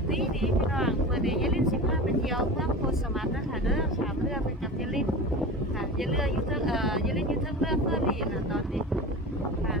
ดดีดีพี่น้องเมื่อนี้ยายลินสิพาไปเที่ยวเมืองโพสมัตินะคะเด้อขามเรือไปกับยายลินค่ะยายเรืออยู่เทิงเอ่อยายลินอยู่เทิงเรือเพื่อรีนะตอนนี้ค่ะ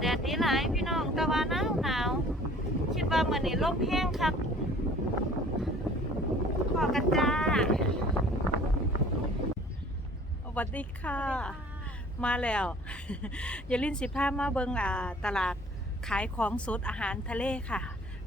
แดดดีหลายพี่น้องแต่ว่าหนาวหนาวคิดว่าเมื่อนี้ลมแห้งครับขอกันจ้าสวัสดีค่ะ มาแล้วยายลินสิพามาเบิงอ่าตลาดขายของสดอาหารทะเลค่ะ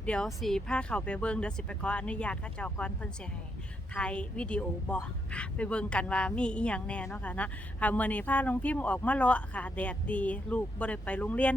เดี๋ยวสีผ้าเขาไปเบิงเดี๋ยวสิไปขออนุญาตข้าเจ้าก่อนเพิ่นเสิให้ถ่ายวิดีโอบ่ค่ะ ไปเบิงกันว่ามีอีหยังแน่เนาะค่ะนะค่ะเมื้อนี้พาน้องพิมพ์ออกมาเลาะค่ะ แดดดีลูกบ่ได้ไปโรงเรียน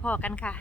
พอกันค่ะ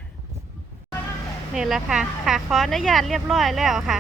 นี่แหละค่ะ ค่ะขออนุญาตเรียบร้อยแล้วค่ะ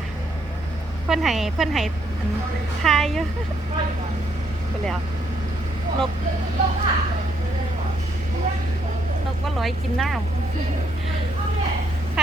เพิ่นให้เพิ่นให้อันถ่ายอยู่ไปแล้วนกนกก็ลอยกินน้ำ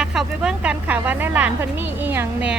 ค่ะ เขาไปเบิ่งกันค่ะว่าในหลานเพิ่นมีอีหยังแน่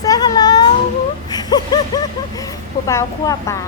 เซฮัลโหลผู้บ่าวขั้วป่า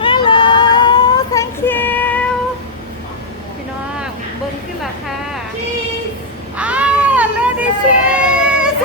ฮัลโหล thank you พี่น้องเบิ่งขึ้นราคาอ้าว lady cheese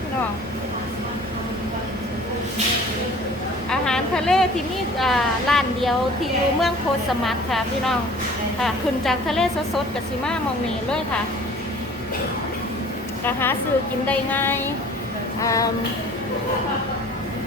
พี่น้อง อาหาร ทะเลที่มีอ่าร้านเดียวที่อยู่เมืองโพธิ์สมัตค่ะพี่น้องค่ะขึ้นจากทะเลสดๆกับซิมามองนี้เลยค่ะก็หาซื้อกินได้ง่ายอ่า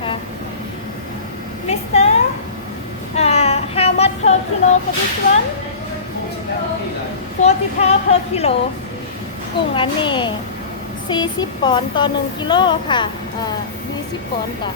ค่ะ Mister uh, how much per kilo for this one 40 pound per kilo กุ้งอันนี้40ปอนด์ต่อ 1 กิโลค่ะอ่า20ปอนด์ต่อ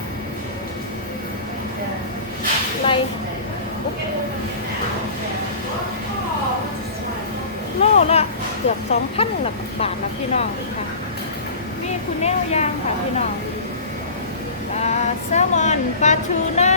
ไรอุ๊บ โลละเกือบสองพันละบาทนะพี่น้องค่ะนี่คุณแนวย่างค่ะพี่น้องปลาแซลมอนปลาทูน่า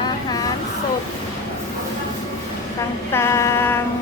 อาหารสดต่างๆ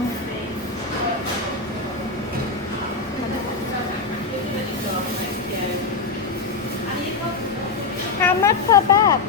How much per bag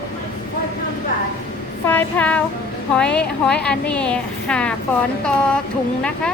ไฟพาวหอยหอยอันนี้หาปอนด์ต่อถุงนะคะ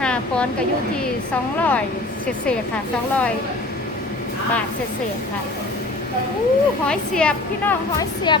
หาปอนด์ก็อยู่ที่สองร้อยเศษๆค่ะสองร้อยบาทเศษๆค่ะอู้หอยเสียบพี่น้องหอยเสียบ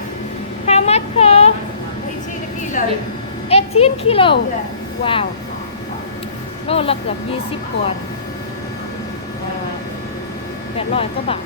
How much per 18 kilo. 18กิโลว้าวโลละเกือบ20ปอนด์แปดร้อยก็บาท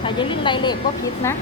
ถ้าจะลิ้นไรเล็กก็ผิดนะ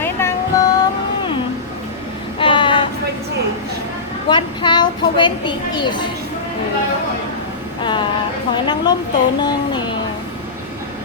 อยนางรมเอ่อ 20. one pound twenty each เอ่อหอยนางรมตัวหนึ่งนี่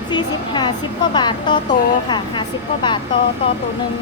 สี่สิบห้าสิบกว่าบาทต่อโตค่ะห้าสิบกว่าบาทต่อต่อตัวหนึ่ง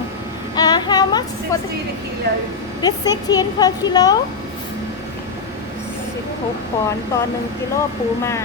อ่า how much for the kilo. this 16 per kilo 16ปอนต่อหนึ่งกิโลปูมา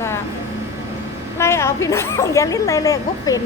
ก็ไล่เอาพี่น้อง อย่าลิ้นไรเลขว่าเป็น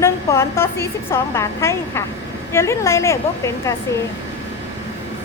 หนึ่งปอนต่อ42บาทไทยค่ะ อย่าลิ้นไรเลขว่าเป็นกะซี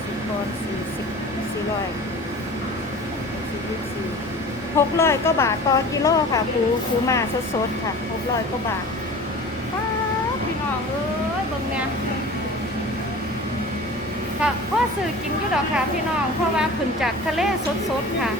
สิบปอนสี่สิบสี่ร้อยหกร้อยก็บาทต่อกิโลค่ะปูปูมาสดๆค่ะหกร้อยก็บาทพี่น้องเอ้ยเบิ่งเนี่ยค่ะพ่อสื่อกินอยู่ดอกค่ะพี่น้อง เพราะว่าขึ้นจากทะเลสดๆค่ะ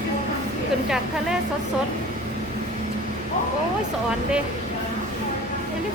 ขึ้นจากทะเลสดๆโอ้ยสอนเด้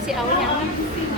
สิเอาอย่าง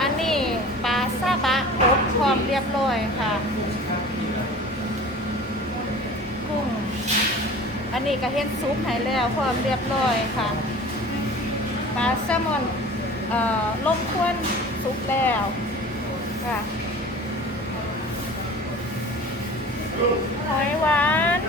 อันนี้ปลาซาบะอบพร้อมเรียบร้อยค่ะกุ้งอันนี้ก็เฮ็ดซุปให้แล้วพร้อมเรียบร้อยค่ะปลาแซลมอนเอ่อลมควนซุปแล้วค่ะหอยหวาน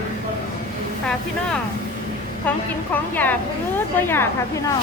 ค่ะพี่น้องของกินของอยากพืดก็อยากค่ะพี่น้อง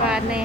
หวานเน่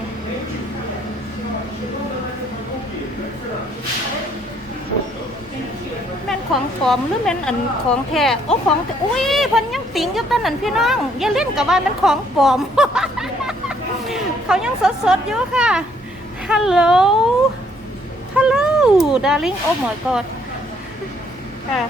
แม่นข ของ ปลอมหรือแม่นอันของแท้โอ้ของแท้อุ้ยเพิ่นยังติงอยู่ตอนนั้นพี่น้อง อย่าเล่นกับว่ามันของปลอม เขายังสดๆอยู่ค่ะฮัลโหลฮัลโหลดาริงโอ้ my god ค่ะ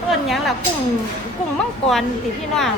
เอิ้นหยังล่ะกุ้งกุ้งมังกรติพี่น้อง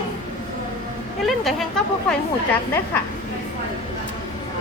อย่าเล่นกับแฮงก็บ่ค่อยหูจักเด้อค่ะ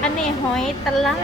อันนี้หอยตะลับ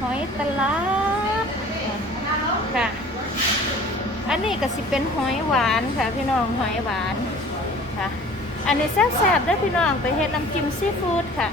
หอยตะลับค่ะ อันนี้ก็สิเป็นหอยหวานค่ะพี่น้องหอยหวานค่ะ อันนี้แซ่บๆเด้พี่น้องไปเฮ็ดน้ำจิ้มซีฟู้ดค่ะ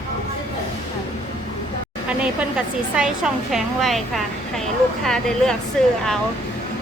อันนี้เพิ่นกับสีใส่ช่องแข็งไว้ค่ะ ให้ลูกค้าได้เลือกซื้อเอา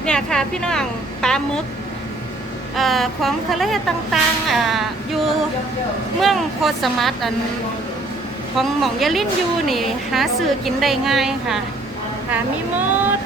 เนี่ยค่ะพี่น้องปลาหมึกเอ่อของทะเลต่างๆอ่าอยู่เมืองโคสมัตอันของหม่องยาลินยูนี่หาซื้อกินได้ง่ายค่ะ ค่ะมีมด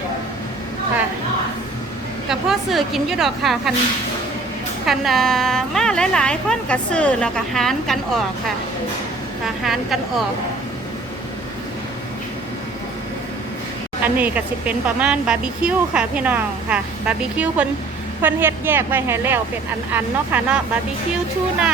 กับพ่อซื้อกินอยู่ดอกค่ะคันคันมาหลายๆคนก็ซื้อแล้วก็หารกันออกค่ะค่ะหารกันออก อันนี้ก็สิเป็นประมาณบาร์บีคิวค่ะพี่น้องค่ะบาร์บีคิวเพิ่นเพิ่นเฮ็ดแยกไว้ให้แล้วเป็นอันๆเนาะค่ะเนาะบาร์บีคิวทูน่า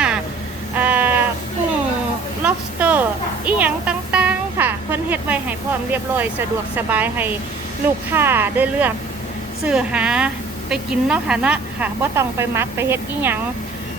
อ่อกุ้ง lobster อีหยังต่างๆ ค่ะเพิ่นเฮ็ดไว้ให้พร้อมเรียบร้อยสะดวกสบายให้ลูกค้าได้เลือก ซื้อหาไปกินเนาะค่ะเนาะค่ะบ่ต้องไปมักไปเฮ็ดอีหยัง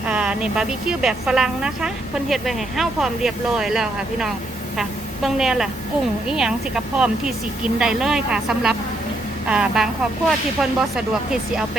อ่านี่บาร์บีคิวแบบฝรั่งนะคะเพิ่นเฮ็ดไว้ให้เฮาพร้อมเรียบร้อยแล้วค่ะพี่น้องค่ะเบิ่งแน่ล่ะกุ้งอีหยังสิกระพร้อมที่สิกินได้เลยค่ะสำหรับอ่าบางครอบครัวที่เพิ่นบ่สะดวกที่สิเอาไป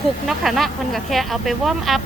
คลุกเนาะค่ะเนาะเพิ่นก็แค่เอาไปวอร์มอัพ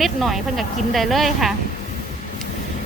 นิดหน่อยเพิ่นก็กินได้เลยค่ะ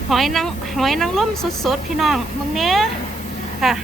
หอยนางหอยนางร่มสดๆพี่น้องเบิ่งแน่ค่ะ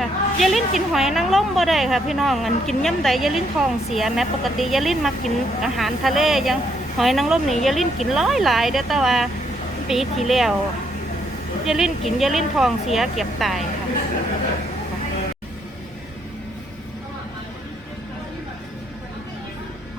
ค่ะยาลิ้นกินหอยนางรมบ่ได้ค่ะ พี่น้องอันกินย่ำใดยายลิ้นทองเสียแม้ปกติยายลิ้นมากินอาหารทะเลยังหอยนางรมนี่ยายลิ้นกินร้อยหลายเด้อแต่ว่าปีที่แล้วยาลิ้นกินยาลิ้นทองเสียเก็บตายค่ะ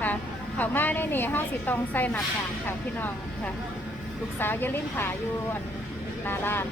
ค่ะเขามาได้นี่ห้าสิตองใส่หนักค่ะค่ะพี่น้องค่ะลูกสาวยาลิ้นขาอยู่อันหน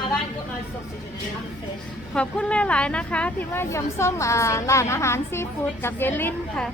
าร้าน No, that ain't got no sausage in it, and fish. ขอบคุณหลายๆนะคะ ที่มายำส้มอ่าร้านอาหารซีฟู้ดกับเยลินค่ะ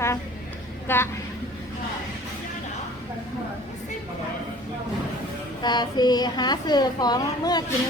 ค่ะกะกะสิหาซื้อของเมื่อกิน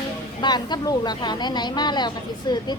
บ้านกับลูกล่ะค่ะไหนๆมาแล้วก็สิซื้อติด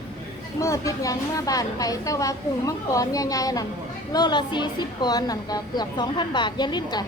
เมื่อติดยังเมื่อบ้านไป แต่ว่ากุ้งมังกรใหญ่ๆนั่นโลละสี่สิบปอนด์นั่นก็เกือบสองพันบาทเยลลินกะ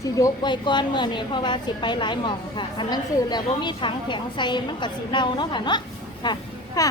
สิยกไว้ก่อนเมื่อนี้เพราะว่าสิไปหลายหม่องค่ะคันนั้นซื้อแล้วบ่มีถังแข็งใส่มันก็สิเน่าเนาะค่ะเนาะค่ะค่ะ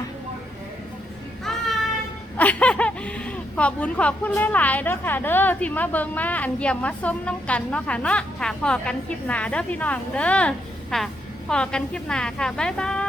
ขอบคุณขอบคุณหลายๆเด้อค่ะ เด้อที่มาเบิงมาอันเยี่ยมมาส้มน้ำกันเนาะค่ะเนาะค่ะพอกันคลิปหนาเด้อพี่น้องเด้อค่ะพอกันคลิปหนาค่ะบ๊ายบาย